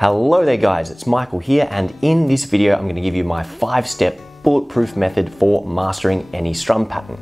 Hello there guys, it's Michael here and in this video I'm going to give you my 5-step bulletproof method for mastering any strum pattern.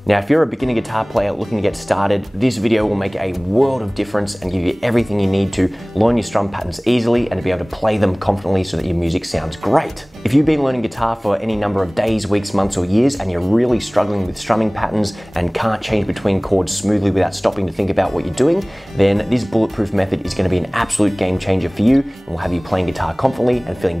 Now, if you're a beginner guitar player looking to get started, this video will make a world of difference and give you everything you need to learn your strum patterns easily and to be able to play them confidently so that your music sounds great. If you've been learning guitar for any number of days, weeks, months, or years, and you're really struggling with strumming patterns and can't change between chords smoothly without stopping to think about what you're doing, then this bulletproof method is going to be an absolute game changer for you and will have you playing guitar confidently and feeling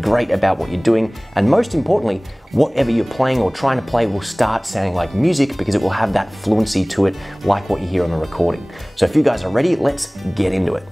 great about what you're doing. And most importantly, whatever you're playing or trying to play will start sounding like music because it will have that fluency to it like what you hear on the recording. So if you guys are ready, let's get into it.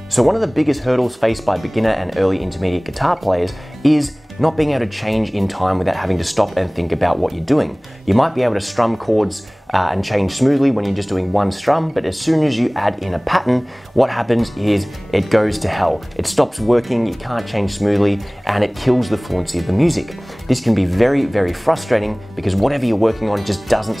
So one of the biggest hurdles faced by beginner and early intermediate guitar players is not being able to change in time without having to stop and think about what you're doing. You might be able to strum chords uh, and change smoothly when you're just doing one strum, but as soon as you add in a pattern, what happens is it goes to hell. It stops working, you can't change smoothly, and it kills the fluency of the music. This can be very, very frustrating because whatever you're working on just doesn't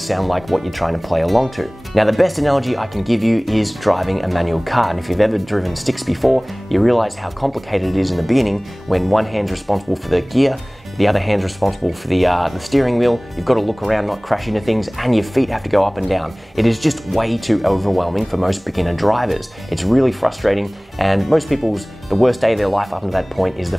sound like what you're trying to play along to. Now, the best analogy I can give you is driving a manual car, and if you've ever driven sticks before, you realize how complicated it is in the beginning when one hand's responsible for the gear the other hand's responsible for the, uh, the steering wheel. You've got to look around, not crash into things, and your feet have to go up and down. It is just way too overwhelming for most beginner drivers. It's really frustrating, and most people's the worst day of their life up until that point is the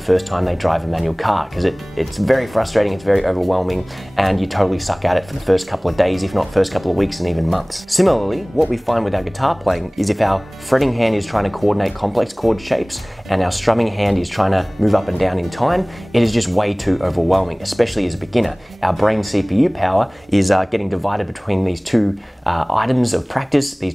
first time they drive a manual car because it, it's very frustrating, it's very overwhelming, and you totally suck at it for the first couple of days, if not first couple of weeks and even months. Similarly, what we find with our guitar playing is if our fretting hand is trying to coordinate complex chord shapes and our strumming hand is trying to move up and down in time, it is just way too overwhelming, especially as a beginner. Our brain CPU power is uh, getting divided between these two uh, items of practice, these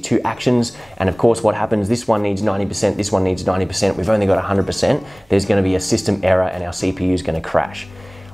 two actions, and of course what happens, this one needs 90%, this one needs 90%, we've only got 100%, there's gonna be a system error and our CPU is gonna crash.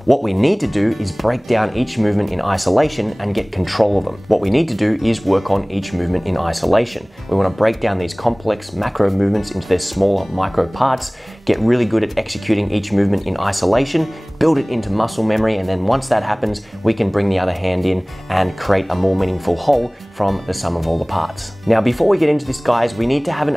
What we need to do is break down each movement in isolation and get control of them. What we need to do is work on each movement in isolation. We want to break down these complex macro movements into their smaller micro parts, get really good at executing each movement in isolation, build it into muscle memory, and then once that happens, we can bring the other hand in and create a more meaningful whole from the sum of all the parts. Now, before we get into this, guys, we need to have an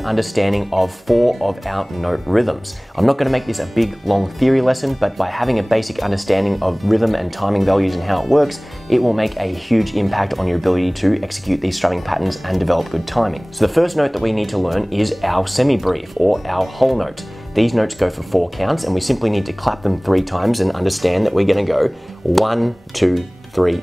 understanding of four of our note rhythms. I'm not gonna make this a big, long theory lesson, but by having a basic understanding understanding of rhythm and timing values and how it works, it will make a huge impact on your ability to execute these strumming patterns and develop good timing. So the first note that we need to learn is our semi-breve or our whole note. These notes go for four counts and we simply need to clap them three times and understand that we're gonna go one, two, three,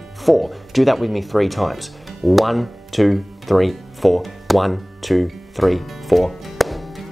four. Do that with me three times. One, two, three, four. One, two, three, four.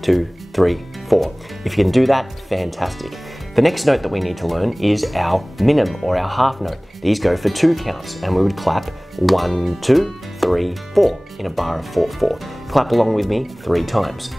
Two, three, four. If you can do that, fantastic. The next note that we need to learn is our minim or our half note. These go for two counts and we would clap one, two, three, four in a bar of four, four. Clap along with me three times.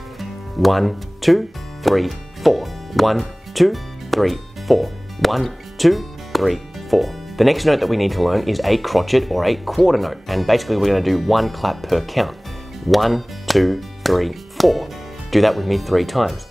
One, two, three, four. One, two, three, four. One, two, three, four. The next note that we need to learn is a crotchet or a quarter note. And basically we're gonna do one clap per count. One, two, three, four. Do that with me three times.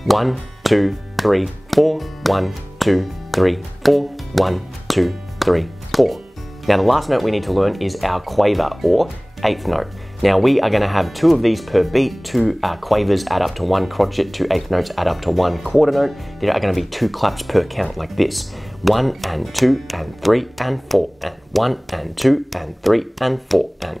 One, two, three, four, one, two, three, four, one, two, three, four. Now the last note we need to learn is our quaver or eighth note. Now we are going to have two of these per beat, two uh, quavers add up to one crotchet, two eighth notes add up to one quarter note. There are going to be two claps per count like this. One and two and three and four and one and two and three and four and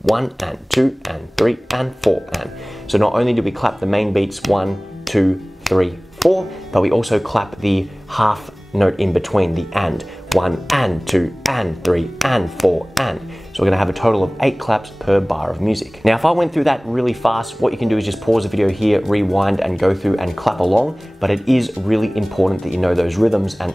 one and two and three and four and. So not only do we clap the main beats one, two, three, four, but we also clap the half note in between the and. One and two and three and four and. So we're gonna have a total of eight claps per bar of music. Now, if I went through that really fast, what you can do is just pause the video here, rewind and go through and clap along. But it is really important that you know those rhythms and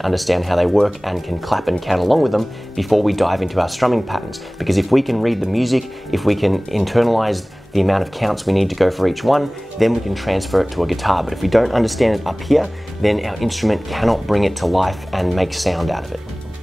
understand how they work and can clap and count along with them before we dive into our strumming patterns. Because if we can read the music, if we can internalize the amount of counts we need to go for each one, then we can transfer it to a guitar. But if we don't understand it up here, then our instrument cannot bring it to life and make sound out of it.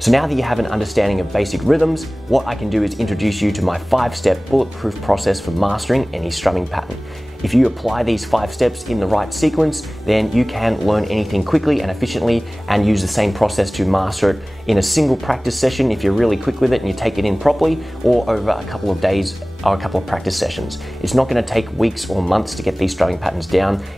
So now that you have an understanding of basic rhythms, what I can do is introduce you to my five-step bulletproof process for mastering any strumming pattern. If you apply these five steps in the right sequence, then you can learn anything quickly and efficiently and use the same process to master it in a single practice session if you're really quick with it and you take it in properly, or over a couple of days or a couple of practice sessions. It's not going to take weeks or months to get these strumming patterns down.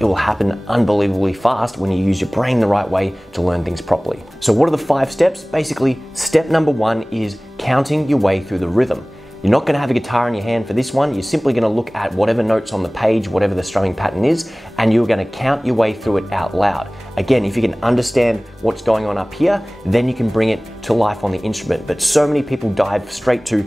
It will happen unbelievably fast when you use your brain the right way to learn things properly. So, what are the five steps? Basically, step number one is counting your way through the rhythm. You're not going to have a guitar in your hand for this one. You're simply going to look at whatever notes on the page, whatever the strumming pattern is, and you're going to count your way through it out loud. Again, if you can understand what's going on up here, then you can bring it to life on the instrument. But so many people dive straight to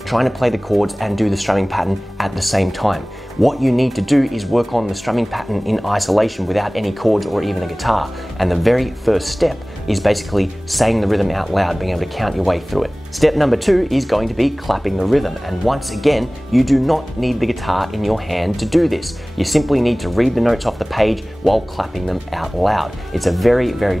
trying to play the chords and do the strumming pattern at the same time. What you need to do is work on the strumming pattern in isolation without any chords or even a guitar. And the very first step is basically saying the rhythm out loud, being able to count your way through it. Step number two is going to be clapping the rhythm. And once again, you do not need the guitar in your hand to do this. You simply need to read the notes off the page while clapping them out loud. It's a very, very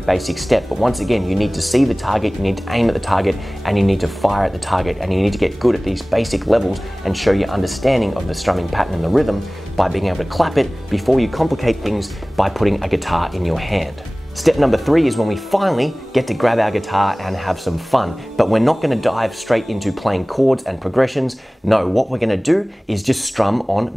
basic step. But once again, you need to see the target, you need to aim at the target, and you need to fire at the target. And you need to get good at these basic levels and show your understanding of the strumming pattern and the rhythm by being able to clap it before you complicate things by putting a guitar in your hand. Step number three is when we finally get to grab our guitar and have some fun. But we're not gonna dive straight into playing chords and progressions. No, what we're gonna do is just strum on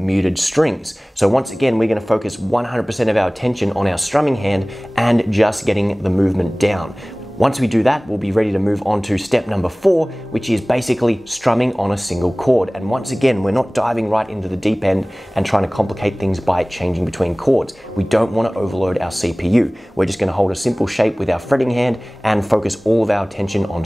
muted strings. So once again, we're gonna focus 100% of our attention on our strumming hand and just getting the movement down. Once we do that, we'll be ready to move on to step number four, which is basically strumming on a single chord. And once again, we're not diving right into the deep end and trying to complicate things by changing between chords. We don't want to overload our CPU. We're just going to hold a simple shape with our fretting hand and focus all of our attention on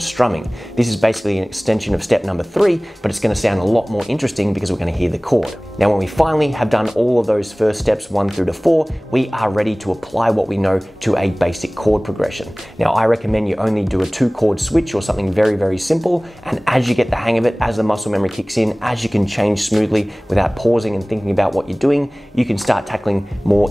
strumming. This is basically an extension of step number three, but it's going to sound a lot more interesting because we're going to hear the chord. Now, when we finally have done all of those first steps, one through to four, we are ready to apply what we know to a basic chord progression. Now, I recommend you only do a two chord switch or something very, very simple. And as you get the hang of it, as the muscle memory kicks in, as you can change smoothly without pausing and thinking about what you're doing, you can start tackling more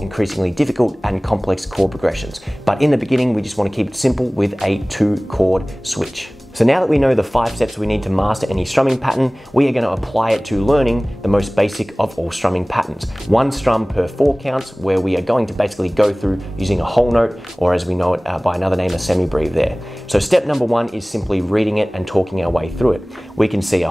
increasingly difficult and complex chord progressions. But in the beginning, we just want to keep it simple with a two chord switch. So now that we know the five steps we need to master any strumming pattern, we are going to apply it to learning the most basic of all strumming patterns. One strum per four counts, where we are going to basically go through using a whole note, or as we know it uh, by another name, a semi-breve there. So step number one is simply reading it and talking our way through it. We can see a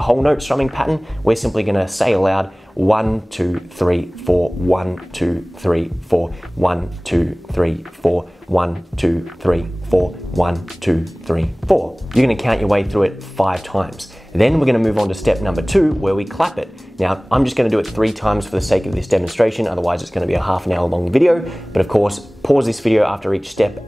whole note strumming pattern. We're simply going to say aloud, one, two, three, four, one, two, three, four, one, two, three, four, one, two, three, four, one, two, three, four. You're gonna count your way through it five times. Then we're gonna move on to step number two, where we clap it. Now, I'm just gonna do it three times for the sake of this demonstration, otherwise it's gonna be a half an hour long video. But of course, pause this video after each step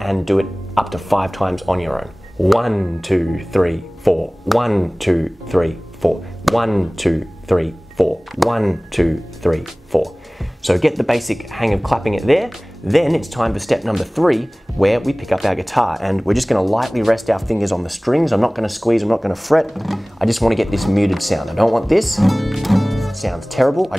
and do it up to five times on your own. One, two, three, four. One, two, three, four. One, two, three, four. One, two, three, four. So get the basic hang of clapping it there. Then it's time for step number three, where we pick up our guitar and we're just gonna lightly rest our fingers on the strings. I'm not gonna squeeze, I'm not gonna fret. I just wanna get this muted sound. I don't want this. It sounds terrible. I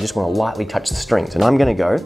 just wanna lightly touch the strings. And I'm gonna go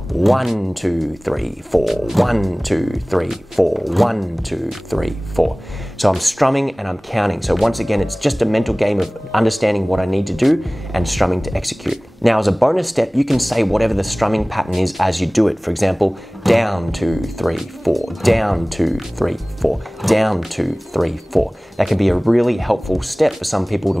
one, two, three, four, one, two, three, four, one, two, three, four. So I'm strumming and I'm counting. So once again, it's just a mental game of understanding what I need to do and strumming to execute. Now, as a bonus step, you can say whatever the strumming pattern is as you do it. For example, down, two, three, four, down, two, three, four, down, two, three, four. That can be a really helpful step for some people to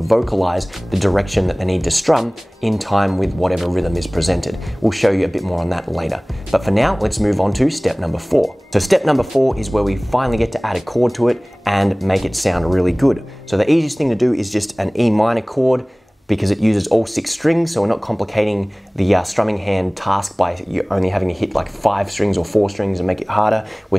vocalize the direction that they need to strum in time with whatever rhythm is presented. We'll show you a bit more on that later. But for now, let's move on to step number four. So step number four is where we finally get to add a chord to it and make it sound really good. So the easiest thing to do is just an E minor chord because it uses all six strings, so we're not complicating the uh, strumming hand task by only having to hit like five strings or four strings and make it harder. We're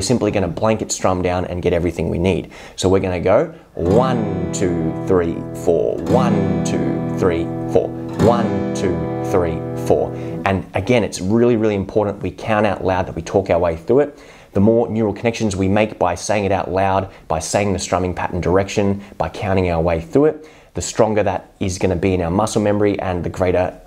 simply gonna blanket strum down and get everything we need. So we're gonna go one, two, three, four, one, two, three, four, one, two, three, four. And again, it's really, really important we count out loud that we talk our way through it. The more neural connections we make by saying it out loud, by saying the strumming pattern direction, by counting our way through it, the stronger that is going to be in our muscle memory and the greater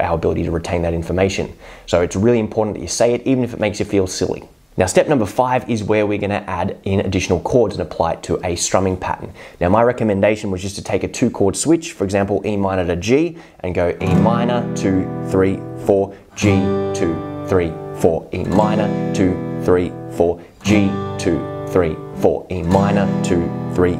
our ability to retain that information. So it's really important that you say it, even if it makes you feel silly. Now, step number five is where we're going to add in additional chords and apply it to a strumming pattern. Now, my recommendation was just to take a two chord switch, for example, E minor to G, and go E minor, two, three, four, G, two, three, four, E minor, two, three, four, G, two, three, four, E minor, two, three,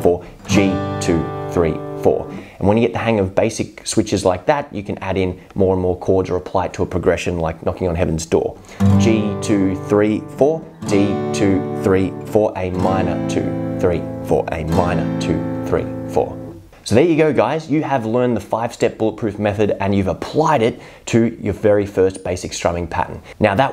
four, G, two, three, And when you get the hang of basic switches like that, you can add in more and more chords or apply it to a progression like knocking on heaven's door. G, two, three, four, D, two, three, four, A minor, two, three, four, A minor, two, three, four. So there you go guys, you have learned the five-step bulletproof method and you've applied it to your very first basic strumming pattern. Now that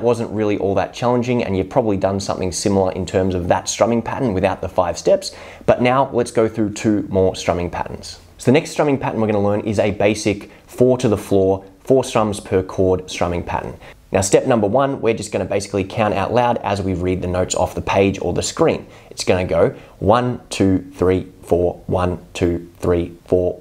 wasn't really all that challenging and you've probably done something similar in terms of that strumming pattern without the five steps, but now let's go through two more strumming patterns. So the next strumming pattern we're gonna learn is a basic four to the floor, four strums per chord strumming pattern. Now step number one, we're just gonna basically count out loud as we read the notes off the page or the screen. It's gonna go one, two, three, four, one, two, three, four,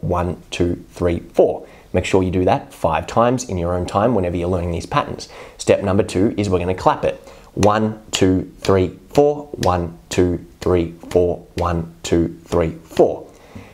one, two, three, four. Make sure you do that five times in your own time whenever you're learning these patterns. Step number two is we're gonna clap it. One, two, three, four, one, two, three, four, one, two, three, four.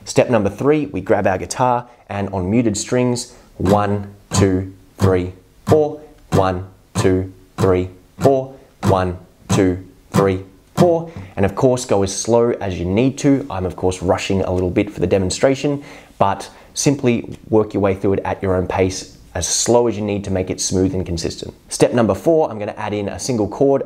Step number three, we grab our guitar and on muted strings, one, two, three, four, one, two, three, four, one, two, three, four. And of course, go as slow as you need to. I'm of course rushing a little bit for the demonstration, but simply work your way through it at your own pace as slow as you need to make it smooth and consistent. Step number four, I'm gonna add in a single chord.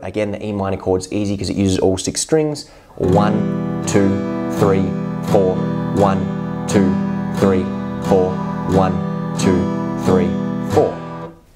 Again, the E minor chord's easy because it uses all six strings. One, two, three, four, one, two, three, four, one, two, three, four.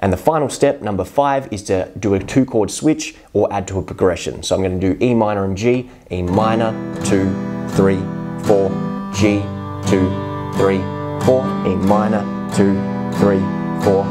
And the final step, number five, is to do a two chord switch or add to a progression. So I'm going to do E minor and G, E minor, two, three, four, G, two, three, four, E minor, two, three, four,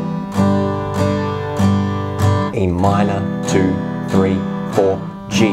E minor, two, three, four, G.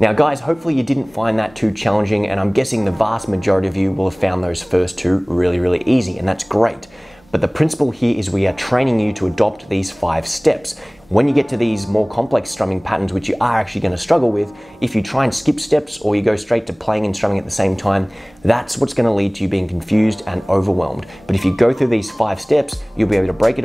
Now guys, hopefully you didn't find that too challenging and I'm guessing the vast majority of you will have found those first two really, really easy and that's great. But the principle here is we are training you to adopt these five steps. When you get to these more complex strumming patterns, which you are actually going to struggle with, if you try and skip steps or you go straight to playing and strumming at the same time, that's what's going to lead to you being confused and overwhelmed. But if you go through these five steps, you'll be able to break it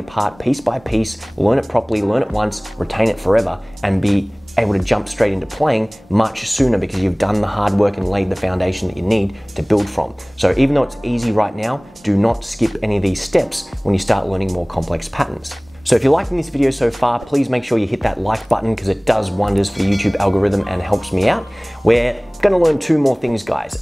apart piece by piece, learn it properly, learn it once, retain it forever, and be able to jump straight into playing much sooner because you've done the hard work and laid the foundation that you need to build from. So even though it's easy right now, do not skip any of these steps when you start learning more complex patterns. So if you're liking this video so far, please make sure you hit that like button because it does wonders for the YouTube algorithm and helps me out. We're gonna learn two more things, guys.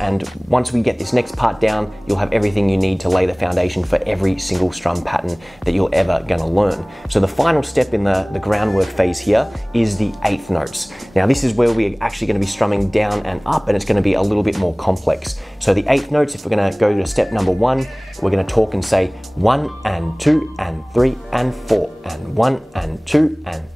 And once we get this next part down, you'll have everything you need to lay the foundation for every single strum pattern that you're ever gonna learn. So the final step in the, the groundwork phase here is the eighth notes. Now this is where we're actually gonna be strumming down and up and it's gonna be a little bit more complex. So the eighth notes, if we're gonna go to step number one, we're gonna talk and say one and two and three and four and one and two and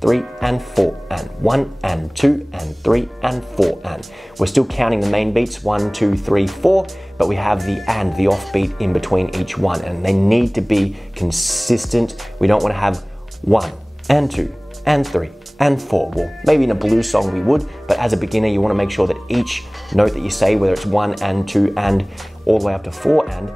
three and four and one and two and three and four and we're still counting the main beats one two three four but we have the and the offbeat in between each one and they need to be consistent we don't want to have one and two and three and four. Well, maybe in a blues song we would, but as a beginner, you want to make sure that each note that you say, whether it's one and two and all the way up to four and,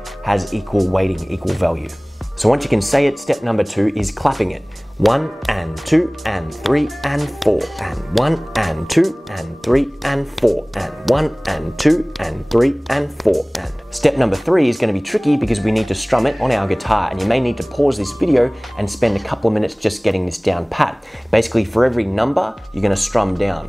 has equal weighting, equal value. So once you can say it, step number two is clapping it. One and two and three and four and one and two and three and four and one and two and three and four and. Step number three is going to be tricky because we need to strum it on our guitar and you may need to pause this video and spend a couple of minutes just getting this down pat. Basically for every number, you're going to strum down.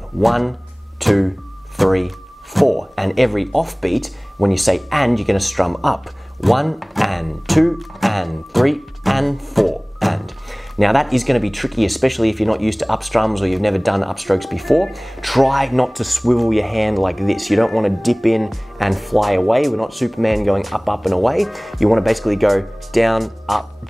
One, two, three, four. And every offbeat, when you say and, you're going to strum up. One and two and three and four and. Now that is going to be tricky, especially if you're not used to upstrums or you've never done upstrokes before. Try not to swivel your hand like this. You don't want to dip in and fly away. We're not Superman going up, up and away. You want to basically go down, up,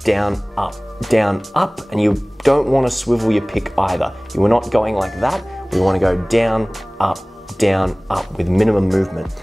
down, up, down, up, and you don't want to swivel your pick either. You are not going like that. We want to go down, up, down, up with minimum movement.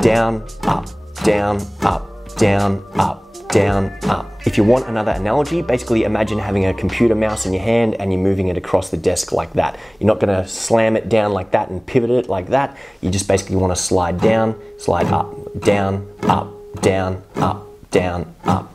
Down, up, down, up, down, up, down, up. If you want another analogy, basically imagine having a computer mouse in your hand and you're moving it across the desk like that. You're not gonna slam it down like that and pivot it like that. You just basically wanna slide down, slide up, down, up, down, up, down, up.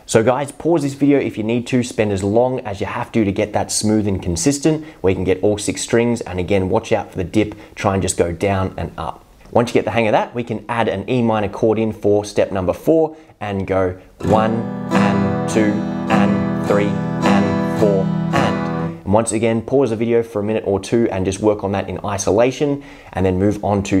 So guys, pause this video if you need to, spend as long as you have to to get that smooth and consistent where you can get all six strings. And again, watch out for the dip, try and just go down and up. Once you get the hang of that, we can add an E minor chord in for step number four and go one and two and three and four and. and once again, pause the video for a minute or two and just work on that in isolation and then move on to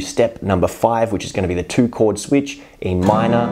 step number five, which is gonna be the two chord switch, E minor,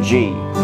G.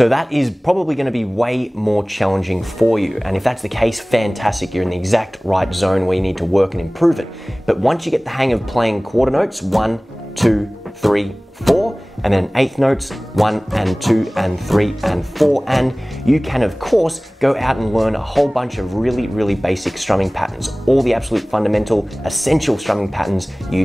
So that is probably going to be way more challenging for you. And if that's the case, fantastic. You're in the exact right zone where you need to work and improve it. But once you get the hang of playing quarter notes, one, two, three, four, and then eighth notes, one and two and three and four. And you can, of course, go out and learn a whole bunch of really, really basic strumming patterns, all the absolute fundamental, essential strumming patterns you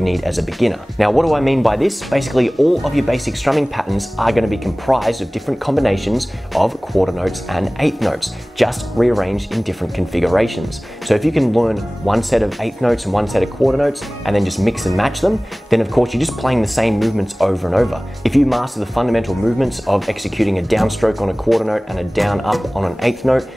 need as a beginner. Now, what do I mean by this? Basically, all of your basic strumming patterns are gonna be comprised of different combinations of quarter notes and eighth notes, just rearranged in different configurations. So if you can learn one set of eighth notes and one set of quarter notes, and then just mix and match them, then of course you're just playing the same movements over and over. If you master the fundamental movements of executing a downstroke on a quarter note and a down up on an eighth note,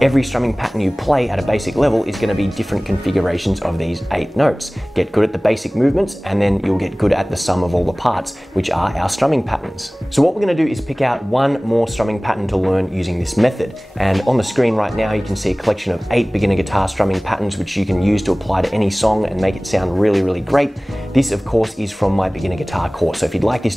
every strumming pattern you play at a basic level is going to be different configurations of these eight notes. Get good at the basic movements and then you'll get good at the sum of all the parts, which are our strumming patterns. So what we're going to do is pick out one more strumming pattern to learn using this method. And on the screen right now, you can see a collection of eight beginner guitar strumming patterns, which you can use to apply to any song and make it sound really, really great. This, of course, is from my beginner guitar course. So if you'd like this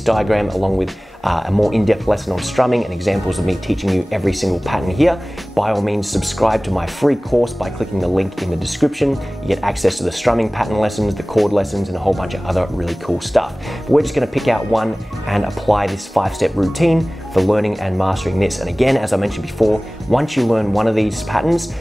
diagram along with uh, a more in-depth lesson on strumming and examples of me teaching you every single pattern here, by all means subscribe to my free course by clicking the link in the description. You get access to the strumming pattern lessons, the chord lessons, and a whole bunch of other really cool stuff. But we're just gonna pick out one and apply this five-step routine for learning and mastering this. And again, as I mentioned before, once you learn one of these patterns,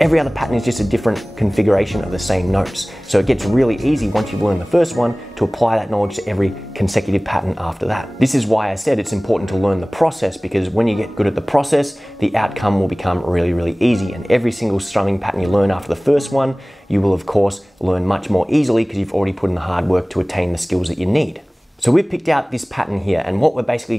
Every other pattern is just a different configuration of the same notes. So it gets really easy once you've learned the first one to apply that knowledge to every consecutive pattern after that. This is why I said it's important to learn the process because when you get good at the process, the outcome will become really, really easy. And every single strumming pattern you learn after the first one, you will of course learn much more easily because you've already put in the hard work to attain the skills that you need. So we've picked out this pattern here and what we're basically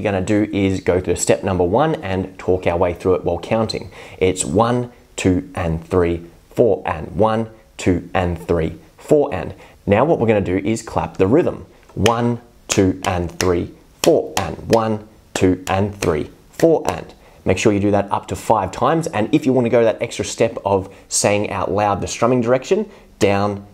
gonna do is go through step number one and talk our way through it while counting. It's one, two and three, four and one, two and three, four and. Now what we're gonna do is clap the rhythm. One, two and three, four and one, two and three, four and. Make sure you do that up to five times. And if you want to go that extra step of saying out loud the strumming direction, down,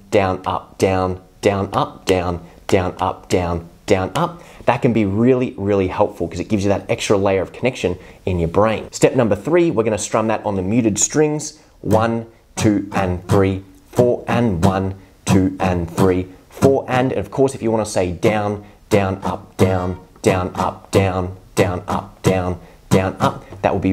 down, up, down, down, up, down, down, up, down, down, up, that can be really, really helpful because it gives you that extra layer of connection in your brain. Step number three, we're gonna strum that on the muted strings. One, two, and three, four, and one, two, and three, four, and, and of course, if you wanna say down, down, up, down, down, up, down, down, up, down, down, up, that will be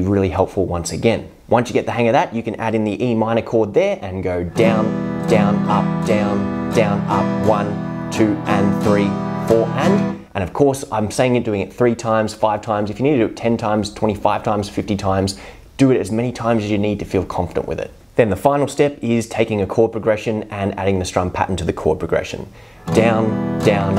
really helpful once again. Once you get the hang of that, you can add in the E minor chord there and go down, down, up, down, down, up, one, two, and three, four, and, and of course, I'm saying it doing it three times, five times. If you need to do it 10 times, 25 times, 50 times, do it as many times as you need to feel confident with it. Then the final step is taking a chord progression and adding the strum pattern to the chord progression. Down, down,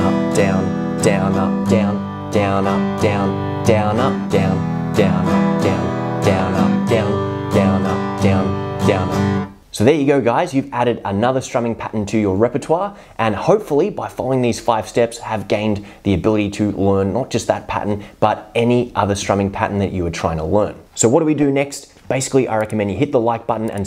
up, down, down, up, down, down, up, down, down, up, down, down, up, down, down, up, down, down, up, down, down, up. So there you go guys, you've added another strumming pattern to your repertoire and hopefully by following these five steps have gained the ability to learn not just that pattern but any other strumming pattern that you are trying to learn. So what do we do next? Basically, I recommend you hit the like button and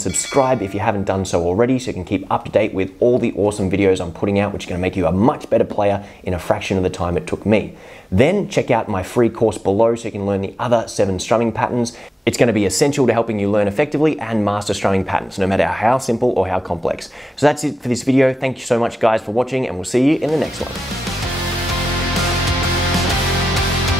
subscribe if you haven't done so already so you can keep up to date with all the awesome videos I'm putting out, which are gonna make you a much better player in a fraction of the time it took me. Then check out my free course below so you can learn the other seven strumming patterns. It's gonna be essential to helping you learn effectively and master strumming patterns, no matter how simple or how complex. So that's it for this video. Thank you so much guys for watching and we'll see you in the next one.